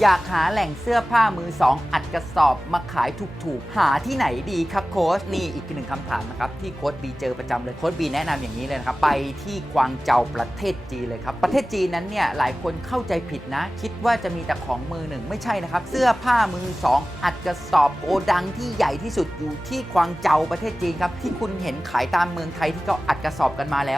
อยากหาแหล่งเสื้อผ้ามือสองอัดกระสอบมาขายถูกๆ หาที่ไหนดีครับโค้ชนี่อีกหนึ่งคำถามนะครับที่โค้ชบีเจอประจำเลยโค้ชบีแนะนำอย่างนี้เลยนะครับไปที่กวางเจาประเทศจีนเลยครับ ประเทศจีนนั้นเนี่ยหลายคนเข้าใจผิดนะ คิดว่าจะมีแต่ของมือหนึ่งไม่ใช่นะครับ เสื้อผ้ามือสองอัดกระสอบโกดังที่ใหญ่ที่สุดอยู่ที่กวางเจาประเทศจีนครับที่คุณเห็นขายตามเมืองไทยที่เขาอัดกระสอบกันมาแล้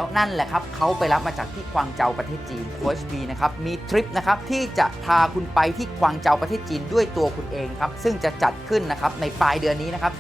วนั่นแหละครับเขาไปรับมาจากที่กวางเจาประเทศจีนโค้ชบีนะครับมีทริปนะครับที่จะพาคุณไปที่กวางเจาประเทศจีนด้วยตัวคุณเองครับ ซึ่งจะจัดขึ้นนะครับในปลายเดือนนี้นะครับ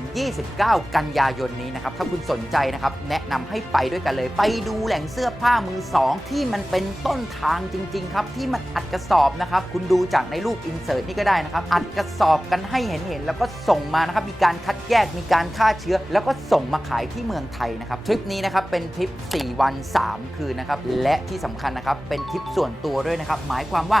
26-29 กันยายนนี้นะครับ ถ้าคุณสนใจนะครับ แนะนำให้ไปด้วยกันเลย ไปดูแหล่งเสื้อผ้ามือสองที่มันเป็นต้นทางจริง ๆ ครับ ที่มันอัดกระสอบนะครับ คุณดูจากในรูปอินเสิร์ตนี่ก็ได้นะครับ อัดกระสอบกันให้เห็นเห็นๆแล้วก็ส่งมานะครับ มีการคัดแยก มีการฆ่าเชื้อ แล้วก็ส่งมาขายที่เมืองไทยนะครับ ทริปนี้นะครับเป็นทริป 4 วัน 3 คืนนะครับ และที่สำคัญนะครับ เป็นทริปส่วนตัวด้วยนะครับ หมายความว่า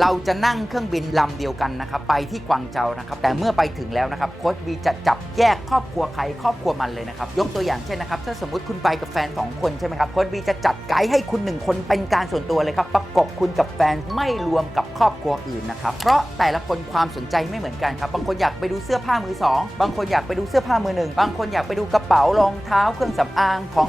เราจะนั่งเครื่องบินลำเดียวกันนะครับไปที่กวางเจานะครับแต่เมื่อไปถึงแล้วนะครับโค้ชบีจะจับแยกครอบครัวใครครอบครัวมันเลยนะครับยกตัวอย่างเช่นนะครับถ้าสมมติคุณไปกับแฟน 2 คนใช่ไหมครับโค้ชบีจะจัดไกด์ให้คุณ 1 คนเป็นการส่วนตัวเลยครับประกบคุณกับแฟนไม่รวมกับครอบครัวอื่นนะครับเพราะแต่ละคนความสนใจไม่เหมือนกันครับบางคนอยากไปดูเสื้อผ้ามือสองบางคนอยากไปดูเสื้อผ้ามือหนึ่งบางคนอยากไปดูกระเป๋ารองเท้าเครื่องสำอางของ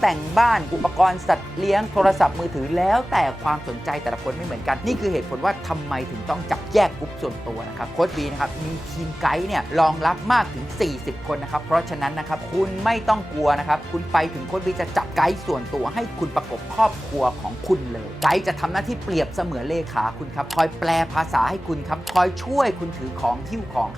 แต่งบ้านอุปกรณ์สัตว์เลี้ยงโทรศัพท์มือถือแล้วแต่ความสนใจแต่ละคนไม่เหมือนกันนี่คือเหตุผลว่าทำไมถึงต้องจับแยกกลุ่มส่วนตัวนะครับโค้ดบีนะครับมีทีมไกด์เนี่ยรองรับมากถึง 40 คนนะครับ เพราะฉะนั้นนะครับคุณไม่ต้องกลัวนะครับ คุณไปถึงโค้ชบีจะจับไกด์ส่วนตัวให้คุณประกบครอบครัวของคุณเลย ไกด์จะทำหน้าที่เปรียบเสมือนเลขาคุณครับ คอยแปลภาษาให้คุณครับ คอยช่วยคุณถือของหิ้วของ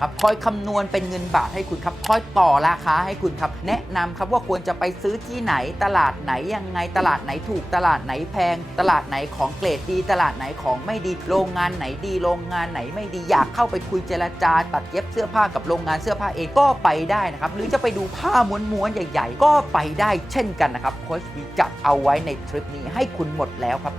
ครับ คอยคำนวณเป็นเงินบาทให้คุณครับ คอยต่อราคาให้คุณครับ แนะนำครับว่าควรจะไปซื้อที่ไหน ตลาดไหนยังไง ตลาดไหนถูก ตลาดไหนแพง ตลาดไหนของเกรดดี ตลาดไหนของไม่ดี โรงงานไหนดี โรงงานไหนไม่ดี อยากเข้าไปคุยเจรจาตัดเย็บเสื้อผ้ากับโรงงานเสื้อผ้าเองก็ไปได้นะครับ หรือจะไปดูผ้าม้วนๆ ใหญ่ ๆ ก็ไปได้เช่นกันนะครับโค้ชวีจัดเอาไว้ในทริปนี้ให้คุณหมดแล้วครับ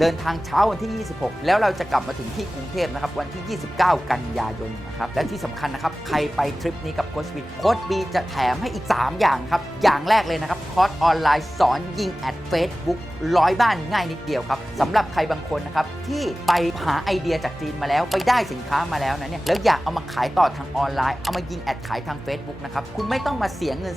เดินทางเช้าวันที่ 26 แล้วเราจะกลับมาถึงที่กรุงเทพนะครับ วันที่ 29 กันยายนนะครับ และที่สำคัญนะครับ ใครไปทริปนี้กับโค้ชวีโค้ชบีจะแถมให้อีก 3 อย่างครับ อย่างแรกเลยนะครับคอร์สออนไลน์สอนยิงแอดเฟซบุ๊กร้อยบ้านง่ายนิดเดียวครับสำหรับใครบางคนนะครับที่ไปหาไอเดียจากจีนมาแล้ว ไปได้สินค้ามาแล้วนะเนี่ยแล้วอยากเอามาขายต่อทางออนไลน์เอามายิงแอดขายทาง Facebook นะครับ คุณไม่ต้องมาเสียเงิน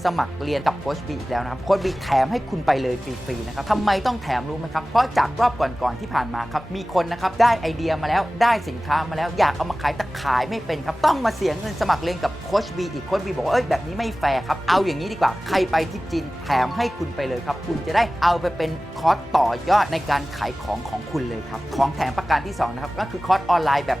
สมัครเรียนกับโค้ชบีอีกแล้วนะครับ โค้ชบีแถมให้คุณไปเลยฟรีๆนะครับทำไมต้องแถมรู้ไหมครับ เพราะจากรอบก่อนๆที่ผ่านมาครับ มีคนนะครับได้ไอเดียมาแล้ว ได้สินค้ามาแล้ว อยากเอามาขายแต่ขายไม่เป็นครับ ต้องมาเสียเงินสมัครเรียนกับโค้ชบีอีก โค้ชบีบอกว่าเอ้ยแบบนี้ไม่แฟร์ครับ เอาอย่างนี้ดีกว่า ใครไปที่จีนแถมให้คุณไปเลยครับ คุณจะได้เอาไปเป็นคอร์สต่อยอดในการขายของของคุณเลยครับ ของแถมประการที่สองนะครับ ก็คือคอร์สออนไลน์แบบ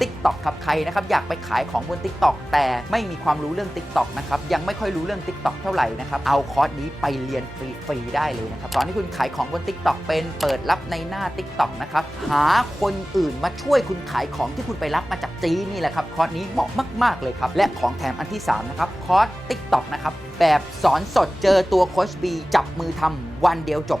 TikTok ครับ ใครนะครับอยากไปขายของบน TikTok แต่ไม่มีความรู้เรื่อง TikTok นะครับยังไม่ค่อยรู้เรื่อง TikTok เท่าไหร่นะครับเอาคอร์สนี้ไปเรียนฟรีๆได้เลยนะครับตอนที่คุณขายของบน TikTok เป็นเปิดรับในหน้า TikTok นะครับหาคนอื่นมาช่วยคุณขายของที่คุณไปรับมาจากจีนนี่แหละครับคอร์สนี้เหมาะมาก ๆเลยครับและของแถมอันที่สามนะครับคอร์ส TikTok นะครับแบบสอนสดเจอตัวโคชบีจับมือทำวันเดียวจบ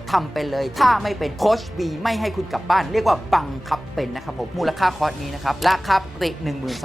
ทำไปเลย ถ้าไม่เป็นโคชบีไม่ให้คุณกลับบ้าน เรียกว่าบังคับเป็นนะครับผมมูลค่าคอร์สนี้นะครับราคาปกติ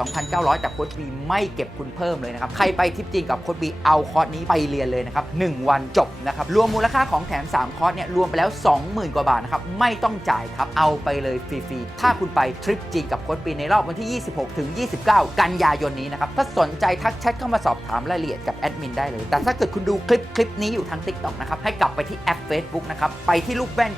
12,900 แต่โคชบีไม่เก็บคุณเพิ่มเลยนะครับใครไปทริปจีนกับโคชบีเอาคอร์สนี้ไปเรียนเลยนะครับ1วันจบนะครับรวมมูลค่าของแถม 3 คอร์สเนี่ยรวมไปแล้ว 20,000 กว่าบาทนะครับไม่ต้องจ่ายครับเอาไปเลยฟรีๆถ้าคุณไปทริปจีนกับโคชบีในรอบวันที่ 26ถึง29 กันยายนนี้นะครับถ้าสนใจทักแชทเข้ามาสอบถามรายละเอียดกับแอดมินได้เลย แต่ถ้าเกิดคุณดูคลิปคลิปนี้อยู่ทาง TikTok นะครับให้กลับไปที่แอป Facebook นะครับ ไปที่ลูกแว่น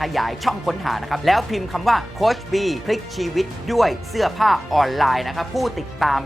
ขยายช่องค้นหานะครับ แล้วพิมพ์คำว่าโคชบีพลิกชีวิตด้วยเสื้อผ้าออนไลน์นะครับ ผู้ติดตาม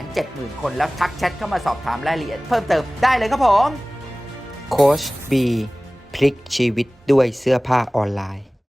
270,000 คน แล้วทักแชทเข้ามาสอบถามรายละเอียดเพิ่มเติมได้เลยครับผมโคชบีพลิกชีวิตด้วยเสื้อผ้าออนไลน์